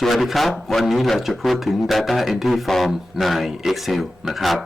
สวัสดีครับ วันนี้เราจะพูดถึง Data Entry Form ใน Excel นะครับ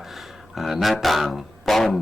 หน้าต่างป้อน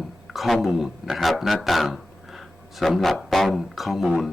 ข้อมูลนะครับ หน้าต่างสำหรับป้อนข้อมูล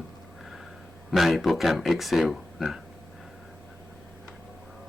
ในโปรแกรม Excel นะ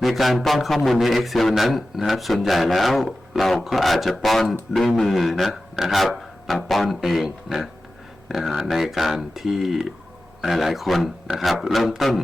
ในการป้อนข้อมูลใน Excel นั้นนะครับส่วนใหญ่แล้วเราก็อาจจะป้อนด้วยมือนะนะครับเราป้อนเองนะในการที่หลายๆคนนะครับ เริ่มต้น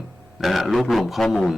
นะรวบรวมข้อมูล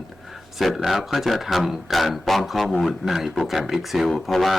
เสร็จแล้วก็จะทำการป้อนข้อมูลในโปรแกรม Excel เพราะว่า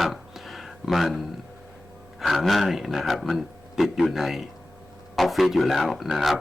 มันหาง่ายนะครับ มันติดอยู่ใน Office อยู่แล้วนะครับ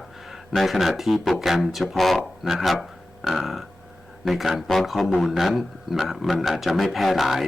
ในขณะที่โปรแกรมเฉพาะนะครับในการป้อนข้อมูลนั้นมันอาจจะไม่แพร่หลาย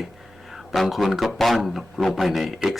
บางคนก็ป้อนลงไปใน X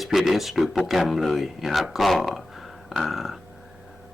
HPS หรือโปรแกรมเลยนะครับ ก็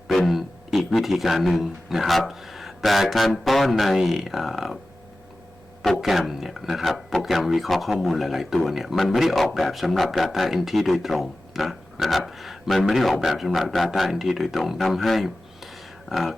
เป็นอีกวิธีการหนึ่งนะครับ แต่การป้อนในโปรแกรมเนี่ยนะครับโปรแกรมวิเคราะห์ข้อมูลหลาย ๆ ตัวเนี่ยมันไม่ได้ออกแบบสำหรับ Data Entry โดยตรงนะนะครับมันไม่ได้ออกแบบสำหรับ Data Entry โดยตรงทำให้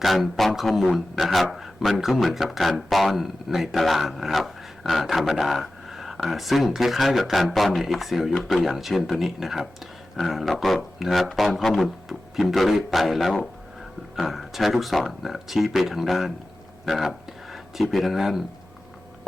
การป้อนข้อมูลนะครับ มันก็เหมือนกับการป้อนในตารางนะครับธรรมดา ซึ่งคล้ายๆ กับการป้อนใน Excel ยกตัวอย่างเช่นตัวนี้นะครับเราก็นะครับป้อนข้อมูลพิมพ์ตัวเลขไปแล้ว ใช้ลูกศรนะชี้ไปทางด้านนะครับ ชี้ไปทางด้าน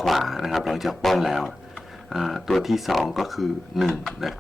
ขวานะครับ หลังจากป้อนแล้วตัวที่ 2 ก็คือ1นะ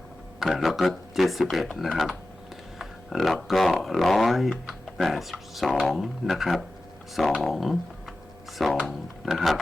อ่าแล้วก็ 71 นะครับ แล้วก็ร้อยแปดสิบสองนะครับสองสองนะครับ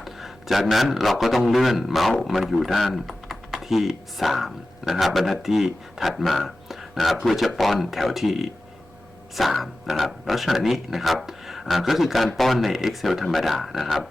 จากนั้นเราก็ต้องเลื่อนเมาส์มาอยู่ด้านที่ 3 นะครับบรรทัดที่ถัดมานะครับเพื่อจะป้อนแถวที่ 3นะครับลักษณะนี้นะครับก็คือการป้อนใน Excel ธรรมดานะครับ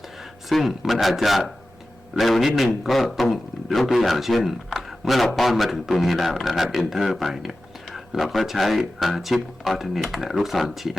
ซึ่งมันอาจจะเร็วนิดนึงก็ต้องยกตัวอย่างเช่น เมื่อเราป้อนมาถึงตรงนี้แล้วนะครับ Enter ไปเนี่ยเราก็ใช้ชิป alternate นะลูกศรชี้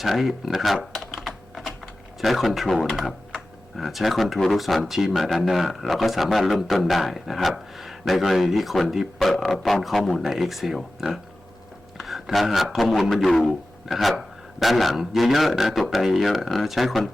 ใช้นะครับ ใช้ control นะครับใช้ control ลูกศรชี้มาด้านหน้า เราก็สามารถเริ่มต้นได้นะครับ ในกรณีที่คนที่เปิดป้อนข้อมูลใน Excel นะ ถ้าหากข้อมูลมันอยู่นะครับ ด้านหลังเยอะๆนะตัวไปเยอะใช้คอน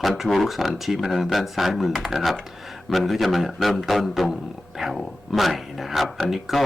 คอนโทรลลูกศรชี้มาทางด้านซ้ายมือนะครับ มันก็จะมาเริ่มต้นตรงแถวใหม่นะครับ อันนี้ก็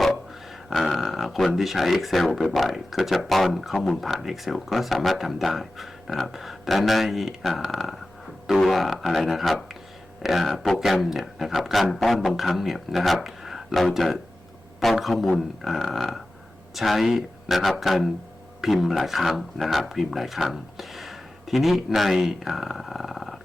คนที่ใช้ Excel บ่อยๆ ก็จะป้อนข้อมูลผ่าน Excel ก็สามารถทำได้นะครับ แต่ในตัวอะไรนะครับโปรแกรมเนี่ยนะครับ การป้อนบางครั้งเนี่ยนะครับ เราจะป้อนข้อมูลอ่า ใช้นะครับการพิมพ์หลายครั้งนะครับ พิมพ์หลายครั้ง ทีนี้ใน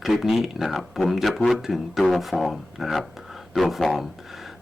คลิปนี้นะครับ ผมจะพูดถึงตัวฟอร์มนะครับ ตัวฟอร์ม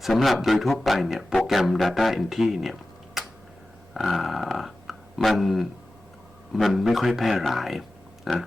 สำหรับโดยทั่วไปเนี่ยโปรแกรม Data Entry เนี่ยมันมันไม่ค่อยแพร่หลายนะ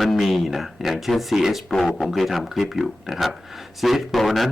มันมีนะอย่างเช่น CS Pro ผมเคยทำคลิปอยู่นะครับ CS Pro นั้น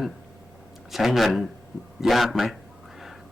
ใช้งานยากไหม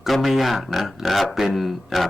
ก็ไม่ยากนะนะครับเป็น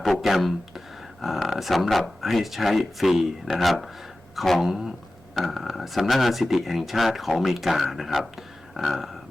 โปรแกรมสำหรับให้ใช้ฟรีนะครับของอสำนักงานสถิติแห่งชาติของอเมริกานะครับ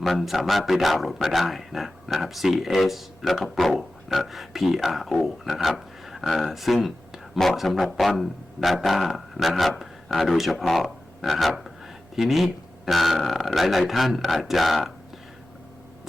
มันสามารถไปดาวน์โหลดมาได้นะนะครับ CS แล้วก็ Pro นะ PRO นะครับซึ่งเหมาะสำหรับป้อน Data นะครับโดยเฉพาะนะครับ ทีนี้หลาย ๆ ท่านอาจจะ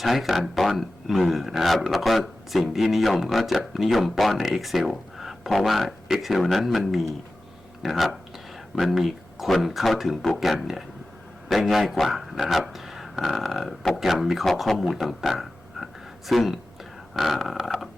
ใช้การป้อนมือนะครับ แล้วก็สิ่งที่นิยมก็จะนิยมป้อนใน Excel เพราะว่า Excel นั้นมันมีนะครับ มันมีคนเข้าถึงโปรแกรมเนี่ยได้ง่ายกว่านะครับ โปรแกรมวิเคราะห์ข้อมูลต่างๆ ซึ่ง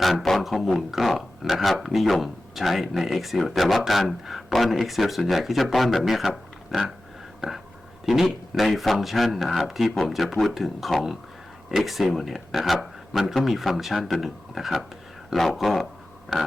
การป้อนข้อมูลก็นะครับนิยมใช้ใน Excel แต่ว่าการป้อนใน Excel ส่วนใหญ่ก็จะป้อนแบบนี้ครับนะนะทีนี้ในฟังก์ชันนะครับที่ผมจะพูดถึงของ Excel เนี่ยนะครับมันก็มีฟังก์ชันตัวหนึ่งนะครับ เราก็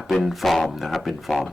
เป็นฟอร์มนะครับเป็นฟอร์ม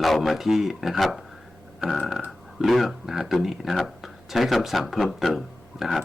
เรามาที่นะครับเลือกนะฮะตัวนี้นะครับใช้คำสั่งเพิ่มเติมนะครับ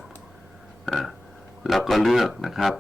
แล้วก็เลือกนะครับ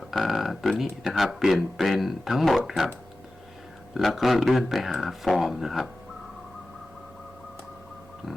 ตัวนี้นะครับเปลี่ยนเป็นทั้งหมดครับ แล้วก็เลื่อนไปหาฟอร์มนะครับ อ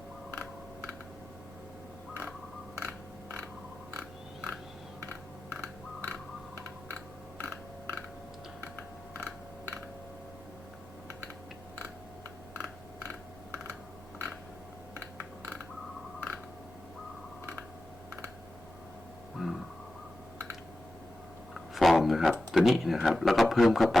form นะครับ ตัวนี้นะครับแล้วก็เพิ่มเข้าไป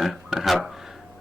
นะนะครับ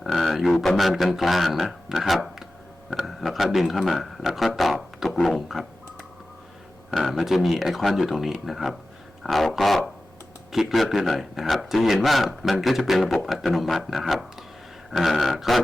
ออยู่ประมาณกลางๆนะนะครับแล้วก็ดึงเข้ามา แล้วก็ตอบตกลงครับอ่ามันจะมีไอคอนอยู่ตรงนี้นะครับ เอาก็คลิกเลือกได้เลยนะครับ จะเห็นว่ามันก็จะเป็นระบบอัตโนมัตินะครับอ่าก็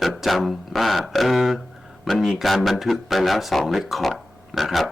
จะจำว่าเออมันมีการบันทึกไปแล้ว2 Record นะครับ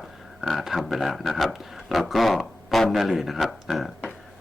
ทำไปแล้วนะครับ แล้วก็ป้อนได้เลยนะครับ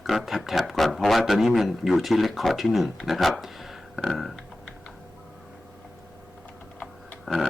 ก็แท็บๆก่อน เพราะว่าตัวนี้มันอยู่ที่ Record ที่ 1 นะครับ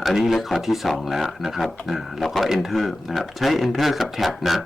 อันนี้ Record ที่ 2 แล้วนะครับเราก็ Enter นะครับใช้ Enter กับแท็บนะ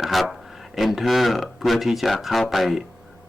นะครับ Enter เพื่อที่จะเข้าไป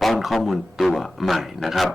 ป้อนข้อมูลตัวใหม่นะครับ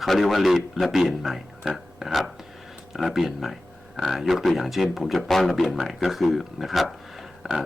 เขาเรียกว่าระระเบียนใหม่นะนะครับระเบียนใหม่ยกตัวอย่างเช่น ผมจะป้อนระเบียนใหม่ก็คือนะครับ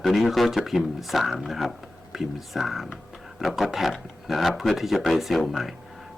ตัวนี้ก็จะพิมพ์ 3 นะครับ พิมพ์ 3 แล้วก็แท็บนะครับ เพื่อที่จะไปเซลล์ใหม่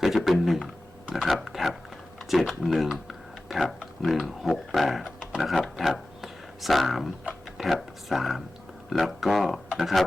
ก็จะเป็น1นะครับแท็บ71แท็บ168นะครับแท็บ3แท็บ3แล้วก็นะครับ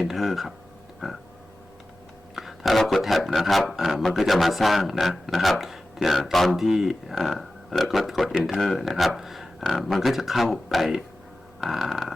enter ครับถ้าเรากดแท็บนะครับมันก็จะมาสร้างนะนะครับตอนที่แล้วก็กด enter นะครับมันก็จะเข้าไปา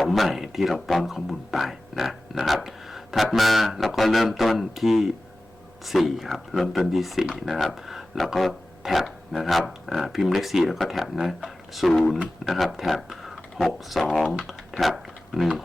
วใหม่ที่เราป้อนข้อมูลไปนะนะครับ ถัดมาเราก็เริ่มต้นที่ 4 ครับ เริ่มต้นที่ 4 นะครับ แล้วก็แท็บนะครับพิมพ์เลข 4 แล้วก็แท็บนะ0นะครับแท็บ62แท็บ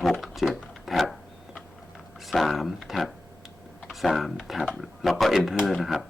167แท็บ3แท็บ3แท็บแล้วก็ enter นะครับ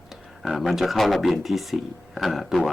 มันจะเข้าระเบียนที่4อ่ตัว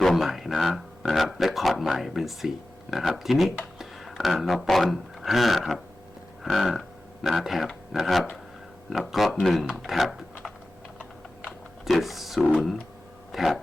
ตัวใหม่นะนะครับและคอร์ดใหม่เป็น 4 นะครับ ทีนี้ อ่าเราปอน5ครับ5นะแท็บนะครับ แล้วก็ 1 แท็บ70 แท็บ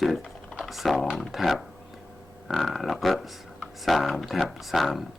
172 แท็บอ่าแล้วก็ 3 แท็บ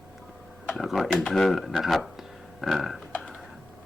3 แล้วก็ enter นะครับอ่า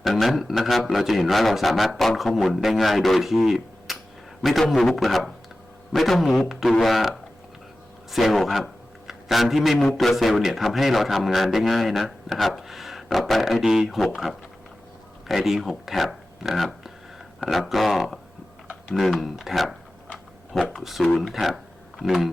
ดังนั้นนะครับเราจะเห็นว่าเราสามารถป้อนข้อมูลได้ง่ายโดยที่ไม่ต้อง move ครับ ไม่ต้อง move ตัวเซลล์ครับ การที่ไม่ move ตัวเซลล์เนี่ยทำให้เราทำงานได้ง่ายนะนะครับ ต่อไป id 6 ครับ id 6แท็บนะครับ แล้วก็1แท็บ60แท็บ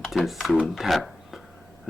170แท็บ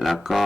แล้วก็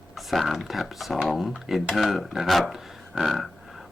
3แท็บ2 enter นะครับอ่า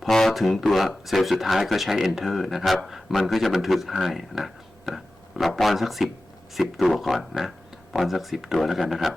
พอถึงตัวเซลล์สุดท้ายก็ใช้ enter นะครับ มันก็จะบันทึกให้นะนะเราป้อนสัก 10 10 ตัวก่อนนะป้อนสัก 10 ตัวแล้วกันนะครับ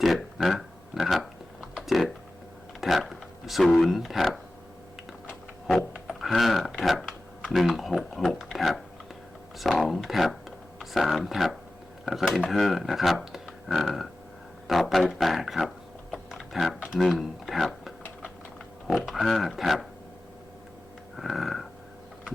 7นะนะครับ7แท็บ0แท็บ6 5แท็บ166แท็บ2แท็บ3แท็บแล้วก็ enter นะครับต่อไป 8 ครับแท็บ1แท็บ6 5แท็บ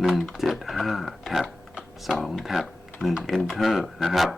175แท็บ2แท็บ1 enter นะครับ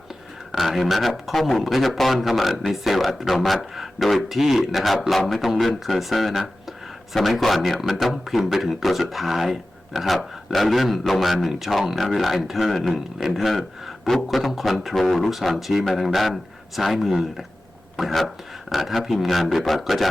เห็นไหมครับ ข้อมูลมันก็จะป้อนเข้ามาในเซลล์อัตโนมัติ โดยที่นะครับเราไม่ต้องเลื่อนเคอร์เซอร์นะ สมัยก่อนเนี่ยมันต้องพิมพ์ไปถึงตัวสุดท้ายนะครับ แล้วเลื่อนลงมา 1 ช่องนะเวลา enter 1 enter ปุ๊บก็ต้อง control ลูกศรชี้มาทางด้านซ้ายมือนะครับถ้าพิมพ์งานบ่อยๆก็จะ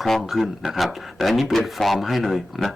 คล่องขึ้นนะครับ แต่อันนี้เป็นฟอร์มให้เลยนะ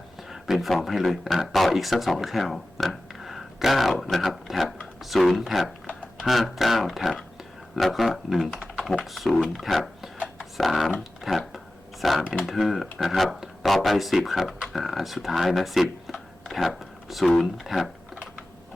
เป็นฟอร์มให้เลยต่ออีกสัก2แถวนะ9นะครับแท็บ0แท็บ 59แท็บแล้วก็ 160แท็บ3แท็บ3 enter นะครับ ต่อไป 10 ครับอ่าสุดท้ายนะ 10แท็บ0แท็บ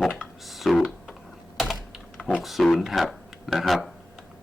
60 60แท็บนะครับ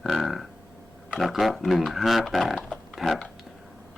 อ่าแล้วก็ 158แท็บ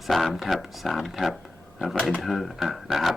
3แท็บ3แท็บแล้วก็ enter อะนะครับ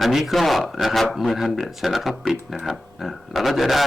อันนี้ก็นะครับเมื่อท่านเสร็จแล้วก็ปิดนะครับอะเราก็จะได้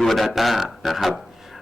ตัว Data นะครับ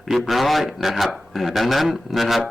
เรียบร้อยนะครับ ดังนั้นนะครับ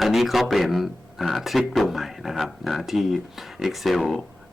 อันนี้ก็เป็นทริคตัวใหม่นะครับนะที่ Excel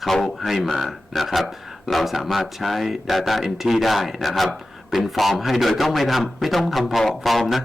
เขาให้มานะครับ เราสามารถใช้ Data Entry ได้นะครับ เป็นฟอร์มให้โดยต้องไม่ทำไม่ต้องทำฟอร์มนะ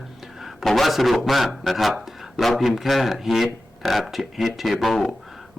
ผมว่าสะดวกมากนะครับ เราพิมพ์แค่ head นะครับ head table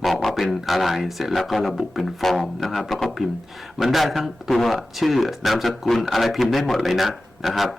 บอกว่าเป็นอะไรเสร็จแล้วก็ระบุเป็นฟอร์มนะครับแล้วก็พิมพ์ มันได้ทั้งตัวชื่อนามสกุลอะไรพิมพ์ได้หมดเลยนะนะครับ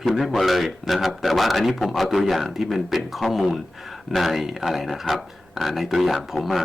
พิมพ์ได้หมดเลยนะครับ แต่ว่าอันนี้ผมเอาตัวอย่างที่มันเป็นข้อมูลในอะไรนะครับในตัวอย่างผมมา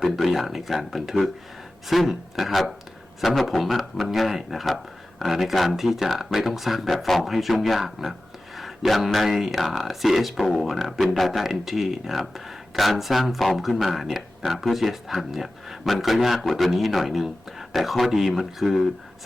เป็นตัวอย่างในการบันทึก ซึ่งนะครับสำหรับผมอะมันง่ายนะครับในการที่จะไม่ต้องสร้างแบบฟอร์มให้ยุ่งยากนะอย่างใน CS Pro นะเป็น Data Entry นะครับ การสร้างฟอร์มขึ้นมาเนี่ยนะเพื่อที่จะทำเนี่ยมันก็ยากกว่าตัวนี้หน่อยนึง แต่ข้อดีมันคือ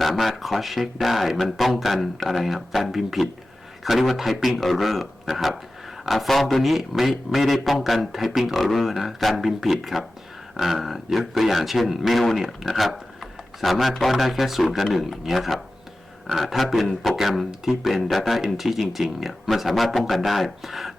สามารถ cross check ได้ มันป้องกันอะไรครับการพิมพ์ผิด เขาเรียกว่า typing error นะครับฟอร์มตัวนี้ไม่ไม่ได้ป้องกัน typing error นะการพิมพ์ผิดครับยกตัวอย่างเช่นเมลเนี่ยนะครับสามารถป้อนได้แค่ศูนย์กับหนึ่งอย่างเงี้ยครับ ถ้าเป็นโปรแกรมที่เป็น Data Entry จริงๆเนี่ยมันสามารถป้องกันได้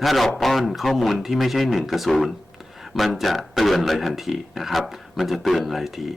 ถ้าเราป้อนข้อมูลที่ไม่ใช่1กับ0มันจะเตือนเลยทันทีนะครับ มันจะเตือนเลยที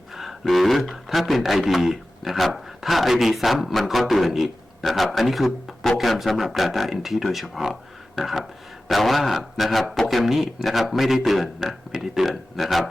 หรือถ้าเป็น ID นะครับถ้า ID ซ้ำมันก็เตือนอีกนะครับ อันนี้คือโปรแกรมสำหรับ Data Entry โดยเฉพาะนะครับ แต่ว่านะครับโปรแกรมนี้นะครับไม่ได้เตือนนะไม่ได้เตือนนะครับ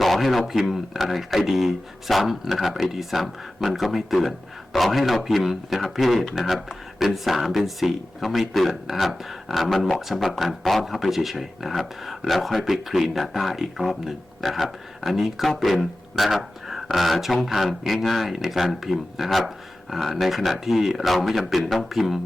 ต่อให้เราพิมพ์อะไร ID ซ้ำนะครับ ID ซ้ำมันก็ไม่เตือน ต่อให้เราพิมพ์นะครับเพศนะครับเป็น 3 เป็น 4 ก็ไม่เตือนนะครับมันเหมาะสำหรับการป้อนเข้าไปเฉยๆนะครับแล้วค่อยไป clean data อีกรอบหนึ่งนะครับ อันนี้ก็เป็นนะครับช่องทางง่าย ๆ ในการพิมพ์นะครับ ในขณะที่เราไม่จำเป็นต้องพิมพ์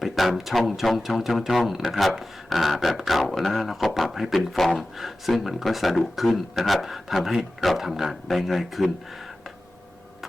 ไปตามช่องช่องช่องช่องช่องนะครับแบบเก่านะเราก็ปรับให้เป็นฟอร์ม ซึ่งมันก็สะดวกขึ้นนะครับทำให้เราทำงานได้ง่ายขึ้น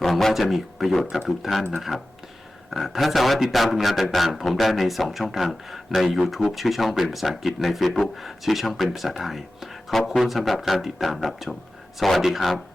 หวังว่าจะมีประโยชน์กับทุกท่านนะครับอ่าท่านสามารถติดตามผลงานต่างๆ ผมได้ใน 2 ช่องทางใน YouTube ชื่อช่องเป็นภาษาอังกฤษใน Facebook ชื่อช่องเป็นภาษาไทย ขอบคุณสำหรับการติดตามรับชม สวัสดีครับ